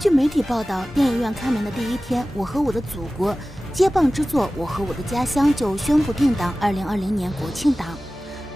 据媒体报道，电影院开门的第一天，《我和我的祖国》接棒之作《我和我的家乡》就宣布定档二零二零年国庆档。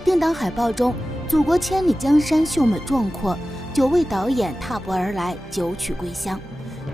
定档海报中，祖国千里江山秀美壮阔，九位导演踏步而来，九曲归乡。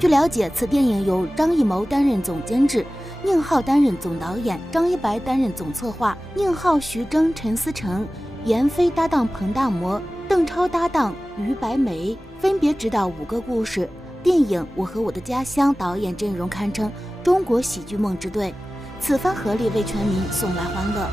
据了解，此电影由张艺谋担任总监制，宁浩担任总导演，张一白担任总策划，宁浩、徐峥、陈思诚、闫飞搭档彭大魔，邓超搭档于白眉，分别执导五个故事。电影《我和我的家乡》导演阵容堪称中国喜剧梦之队，此番合力为全民送来欢乐。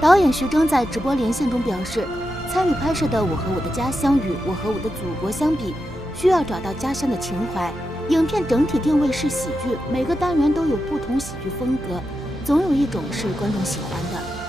导演徐峥在直播连线中表示，参与拍摄的《我和我的家乡》与《我和我的祖国》相比，需要找到家乡的情怀。影片整体定位是喜剧，每个单元都有不同喜剧风格，总有一种是观众喜欢的。